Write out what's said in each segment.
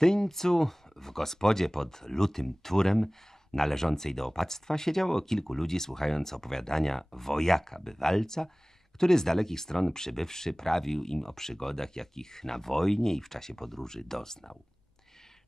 Tyńcu w gospodzie pod lutym turem należącej do opactwa siedziało kilku ludzi słuchając opowiadania wojaka bywalca, który z dalekich stron przybywszy prawił im o przygodach, jakich na wojnie i w czasie podróży doznał.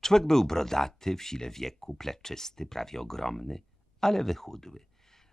Człowiek był brodaty, w sile wieku, pleczysty, prawie ogromny, ale wychudły.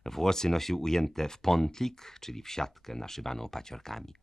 Włosy nosił ujęte w pątlik, czyli w siatkę naszywaną paciorkami.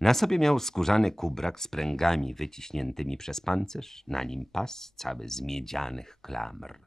Na sobie miał skórzany kubrak z pręgami wyciśniętymi przez pancerz, na nim pas cały z miedzianych klamr.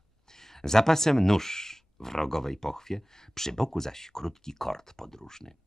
Za pasem nóż w rogowej pochwie, przy boku zaś krótki kord podróżny.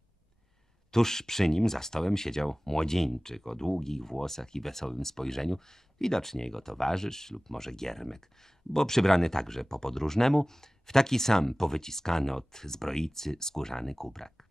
Tuż przy nim za stołem siedział młodzieńczyk o długich włosach i wesołym spojrzeniu, widocznie jego towarzysz lub może giermek, bo przybrany także po podróżnemu, w taki sam powyciskany od zbroicy skórzany kubrak.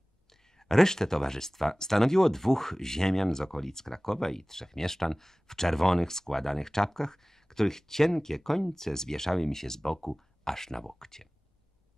Resztę towarzystwa stanowiło dwóch ziemian z okolic Krakowa i trzech mieszczan w czerwonych składanych czapkach, których cienkie końce zwieszały mi się z boku aż na łokcie.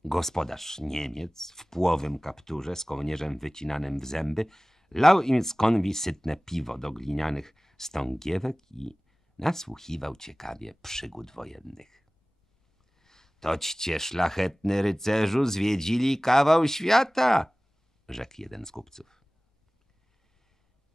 Gospodarz Niemiec w płowym kapturze z kołnierzem wycinanym w zęby lał im z konwi sytne piwo do glinianych stągiewek i nasłuchiwał ciekawie przygód wojennych. Toćcie szlachetny rycerzu zwiedzili kawał świata, rzekł jeden z kupców.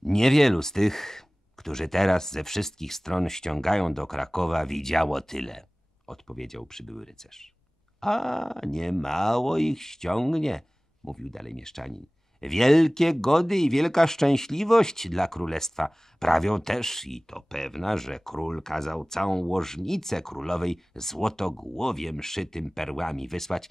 Niewielu z tych, którzy teraz ze wszystkich stron ściągają do Krakowa, widziało tyle, odpowiedział przybyły rycerz. A niemało ich ściągnie, mówił dalej mieszczanin. Wielkie gody i wielka szczęśliwość dla królestwa. Prawią też i to pewna, że król kazał całą łożnicę królowej złotogłowiem szytym perłami wysłać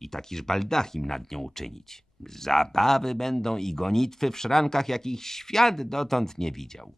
i takiż baldachim nad nią uczynić. Zabawy będą i gonitwy w szrankach, jakich świat dotąd nie widział.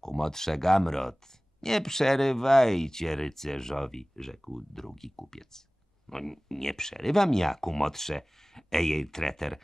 Kumotrze Gamrot, nie przerywajcie rycerzowi, rzekł drugi kupiec. No, nie przerywam ja, kumotrze, ejej treter,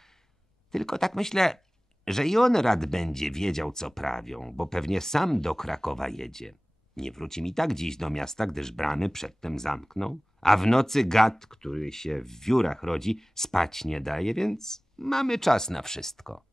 tylko tak myślę, że i on rad będzie wiedział, co prawią, bo pewnie sam do Krakowa jedzie. Nie wróci mi tak dziś do miasta, gdyż bramy przedtem zamknął, a w nocy gad, który się w wiórach rodzi, spać nie daje, więc mamy czas na wszystko.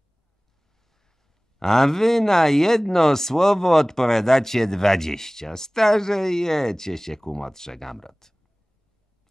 A wy na jedno słowo odpowiadacie dwadzieścia. Starzejecie się, kumotrze Gamrot.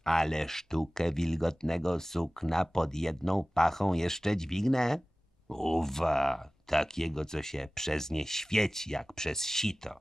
Ale sztukę wilgotnego sukna pod jedną pachą jeszcze dźwignę? Uwa, takiego, co się przez nie świeci, jak przez sito.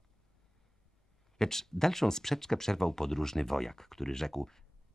Lecz dalszą sprzeczkę przerwał podróżny wojak, który rzekł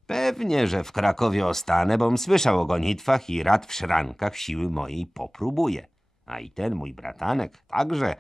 Pewnie, że w Krakowie ostanę, bom słyszał o gonitwach i rad w szrankach siły mojej popróbuję. A i ten mój bratanek także,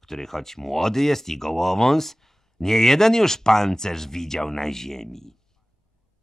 który choć młody jest i gołowąs, nie jeden już pancerz widział na ziemi.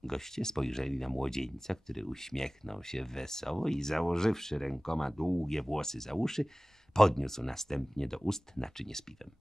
Goście spojrzeli na młodzieńca, który uśmiechnął się wesoło i założywszy rękoma długie włosy za uszy, podniósł następnie do ust naczynie z piwem.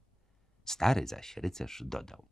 Stary zaś rycerz dodał.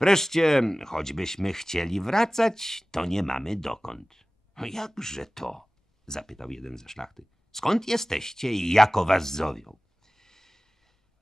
Wreszcie, choćbyśmy chcieli wracać, to nie mamy dokąd. Jakże to? zapytał jeden ze szlachty. Skąd jesteście i jako was zowią?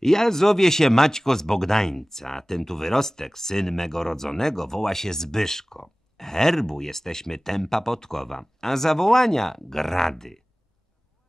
Ja zowię się Maćko z Bogdańca, ten tu wyrostek, syn mego rodzonego, woła się Zbyszko. Herbu jesteśmy Tempa Podkowa, a zawołania Grady.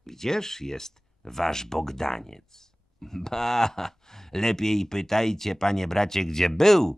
Gdzież jest wasz Bogdaniec? Ba, lepiej pytajcie, panie bracie, gdzie był,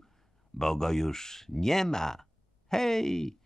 bo go już nie ma. Hej,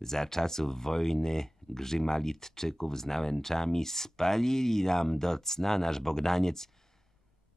za czasów wojny grzymalitczyków z nałęczami spalili nam do cna nasz Bogdaniec.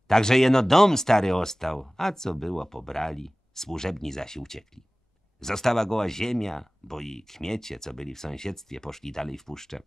Także jeno dom stary ostał, a co było pobrali, służebni zaś uciekli. Została goła ziemia, bo i kmiecie, co byli w sąsiedztwie, poszli dalej w puszczę.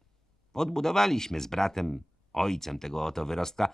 Odbudowaliśmy z bratem, ojcem tego oto wyrostka,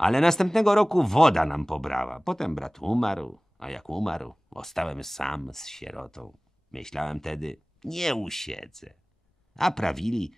ale następnego roku woda nam pobrała. Potem brat umarł, a jak umarł, ostałem sam z sierotą. Myślałem tedy, nie usiedzę. A prawili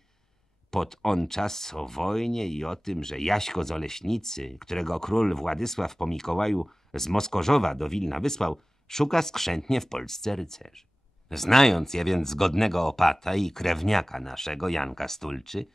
pod on czas o wojnie i o tym, że Jaśko z Oleśnicy, którego król Władysław po Mikołaju z Moskorzowa do Wilna wysłał, szuka skrzętnie w Polsce rycerzy. Znając je więc godnego opata i krewniaka naszego, Janka Stulczy,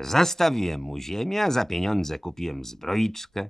zastawiłem mu ziemię, a za pieniądze kupiłem zbroiczkę,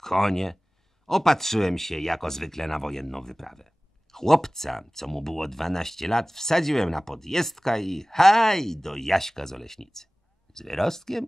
konie, opatrzyłem się jako zwykle na wojenną wyprawę. Chłopca, co mu było dwanaście lat, wsadziłem na podjezdka i haj do Jaśka z Oleśnicy. Z wyrostkiem?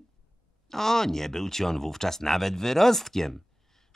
O, nie był ci on wówczas nawet wyrostkiem.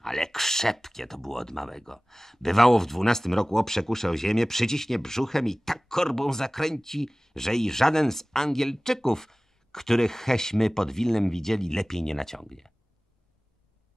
ale krzepkie to było od małego. Bywało w dwunastym roku oprzekusze o ziemię, przyciśnie brzuchem i tak korbą zakręci, że i żaden z Angielczyków, których heśmy pod Wilnem widzieli, lepiej nie naciągnie.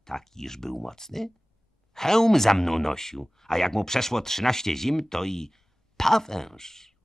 Takiż był mocny? Hełm za mną nosił, a jak mu przeszło trzynaście zim, to i pawęż.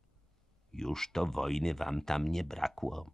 Już to wojny wam tam nie brakło.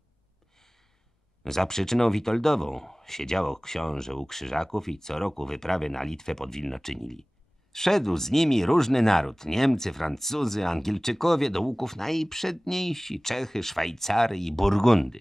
Za przyczyną Witoldową siedziało książę u krzyżaków i co roku wyprawy na Litwę pod Wilno czynili. Szedł z nimi różny naród, Niemcy, Francuzy, Angielczykowie, do łuków najprzedniejsi, Czechy, Szwajcary i Burgundy.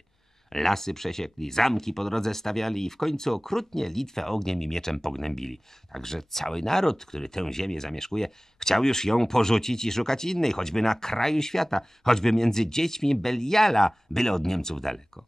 Lasy przesiekli, zamki po drodze stawiali i w końcu okrutnie Litwę ogniem i mieczem pognębili. Także cały naród, który tę ziemię zamieszkuje, chciał już ją porzucić i szukać innej, choćby na kraju świata, choćby między dziećmi Beliala, byle od Niemców daleko.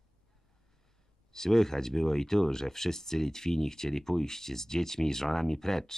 Słychać było i tu, że wszyscy Litwini chcieli pójść z dziećmi i żonami precz,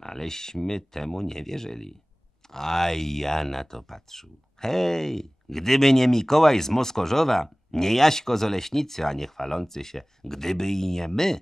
aleśmy temu nie wierzyli. A ja na to patrzył. Hej, gdyby nie Mikołaj z Moskorzowa, nie Jaśko z Oleśnicy, a nie chwalący się, gdyby i nie my,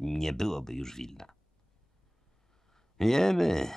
nie byłoby już Wilna. Wiemy,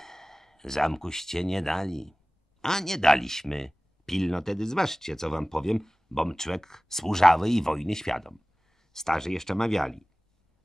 zamkuście nie dali, a nie daliśmy. Pilno tedy zważcie, co wam powiem, bom człowiek służały i wojny świadom. Starzy jeszcze mawiali.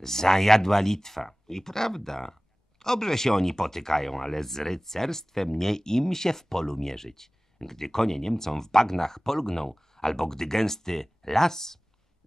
Zajadła Litwa. I prawda. Dobrze się oni potykają, ale z rycerstwem nie im się w polu mierzyć. Gdy konie Niemcom w bagnach polgną, albo gdy gęsty las,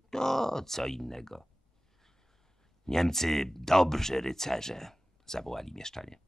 to co innego. Niemcy dobrzy rycerze, zawołali mieszczanie.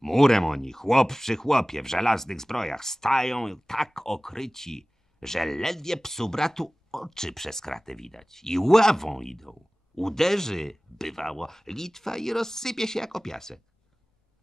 Murem oni, chłop przy chłopie, w żelaznych zbrojach, stają tak okryci, że ledwie psu bratu oczy przez kratę widać. I ławą idą. Uderzy, bywało, Litwa i rozsypie się jako piasek.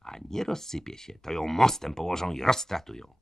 A nie rozsypie się, to ją mostem położą i roztratują.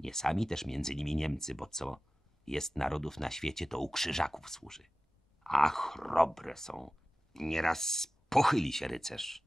Nie sami też między nimi Niemcy, bo co jest narodów na świecie, to u krzyżaków służy. A chrobre są. Nieraz pochyli się rycerz.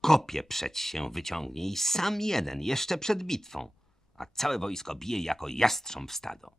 Kopie przeć się wyciągnie i sam jeden, jeszcze przed bitwą, a całe wojsko bije jako jastrząb w stado.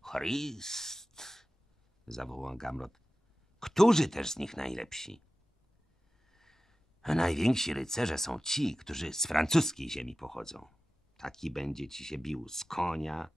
Chryst, zawołał Gamrot. Którzy też z nich najlepsi? Najwięksi rycerze są ci, którzy z francuskiej ziemi pochodzą. Taki będzie ci się bił z konia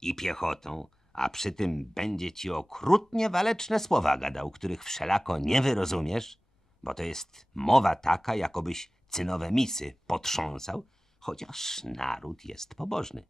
i piechotą, a przy tym będzie ci okrutnie waleczne słowa gadał, których wszelako nie wyrozumiesz, bo to jest mowa taka, jakobyś cynowe misy potrząsał, chociaż naród jest pobożny.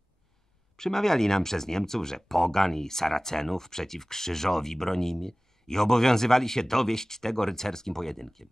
Przymawiali nam przez Niemców, że pogan i Saracenów przeciw krzyżowi bronimy i obowiązywali się dowieść tego rycerskim pojedynkiem.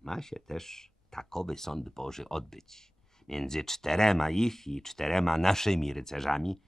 Ma się też takowy sąd Boży odbyć między czterema ich i czterema naszymi rycerzami,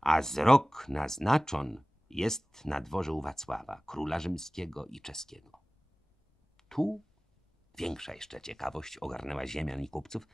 a z rok naznaczon jest na dworze u Wacława, króla rzymskiego i czeskiego. Tu większa jeszcze ciekawość ogarnęła ziemian i kupców,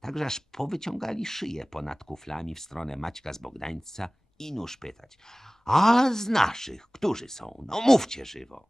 także aż powyciągali szyję ponad kuflami w stronę Maćka z Bogdańca i nóż pytać. A z naszych, którzy są? No mówcie żywo.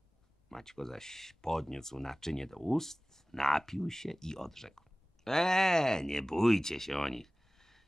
Maćko zaś podniósł naczynie do ust, napił się i odrzekł. E, nie bójcie się o nich.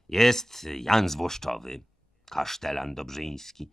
Jest Jan Zwłoszczowy, kasztelan dobrzyński,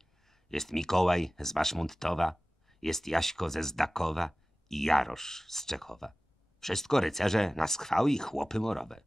jest Mikołaj z Baszmuntowa, jest Jaśko ze Zdakowa i Jarosz z Czechowa. Wszystko rycerze na schwały i chłopy morowe.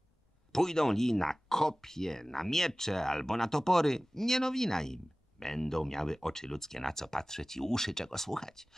Pójdą li na kopie, na miecze albo na topory, nie nowina im. Będą miały oczy ludzkie na co patrzeć i uszy czego słuchać.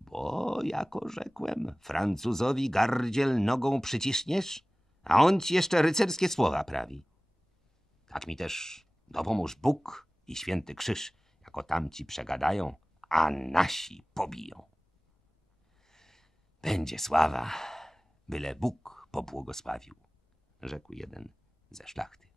Bo, jako rzekłem, Francuzowi gardziel nogą przyciśniesz, a on ci jeszcze rycerskie słowa prawi. Tak mi też dopomóż Bóg i święty krzyż, jako tamci przegadają, a nasi pobiją. Będzie sława, byle Bóg pobłogosławił, rzekł jeden ze szlachty.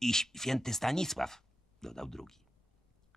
I święty Stanisław, dodał drugi.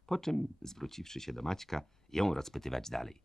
Po czym, zwróciwszy się do Maćka, ją rozpytywać dalej.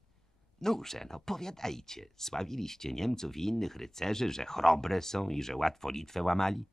Nuże, no powiadajcie, sławiliście Niemców i innych rycerzy, że chrobre są i że łatwo Litwę łamali?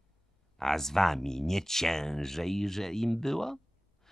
A z wami nie ciężej, że im było?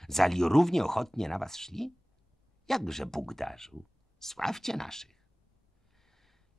Zali równie ochotnie na was szli? Jakże Bóg darzył? Sławcie naszych.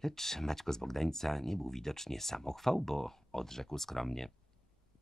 Lecz Maćko z Bogdańca nie był widocznie samochwał, bo odrzekł skromnie.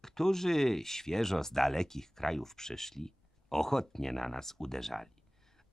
Którzy świeżo z dalekich krajów przyszli, ochotnie na nas uderzali.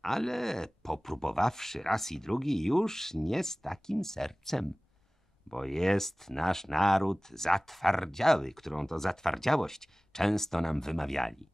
Ale popróbowawszy raz i drugi, już nie z takim sercem, bo jest nasz naród zatwardziały, którą to zatwardziałość często nam wymawiali.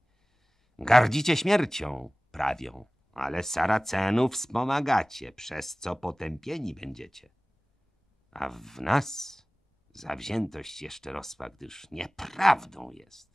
Gardzicie śmiercią, prawią, ale Saracenów wspomagacie, przez co potępieni będziecie. A w nas zawziętość jeszcze rosła, gdyż nieprawdą jest.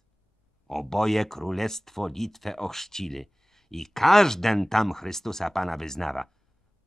Oboje królestwo Litwę ochrzcili i każden tam Chrystusa Pana wyznawa,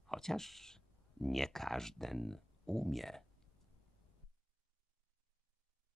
chociaż nie każden umie.